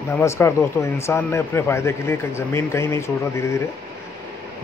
नमस्कार दोस्तों, इंसान ने अपने फ़ायदे के लिए ज़मीन कहीं नहीं छोड़ रहा धीरे धीरे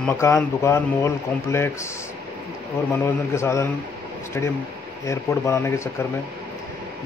मकान, दुकान, मॉल, कॉम्प्लेक्स और मनोरंजन के साधन, स्टेडियम, एयरपोर्ट बनाने के चक्कर में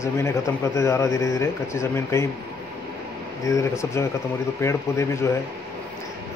ज़मीनें ख़त्म करते जा रहा धीरे धीरे कच्ची ज़मीन कहीं धीरे धीरे सब जगह ख़त्म हो रही तो पेड़ पौधे भी जो है,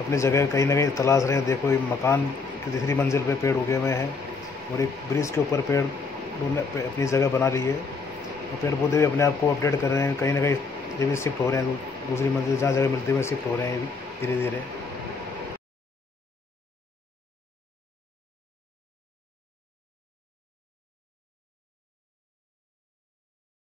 अपनी जगह कहीं ना कहीं तलाश रहे हैं। देखो, ये मकान की तीसरी मंजिल पे पेड़ उगे हुए हैं और एक ब्रिज के ऊपर पेड़ अपनी जगह बना ली है। और पेड़ पौधे भी अपने आप को अपडेट कर रहे हैं। कहीं ना कहीं भी शिफ्ट हो रहे हैं, दूसरी मंजिल जहाँ जगह मिलती है शिफ्ट हो रहे हैं धीरे धीरे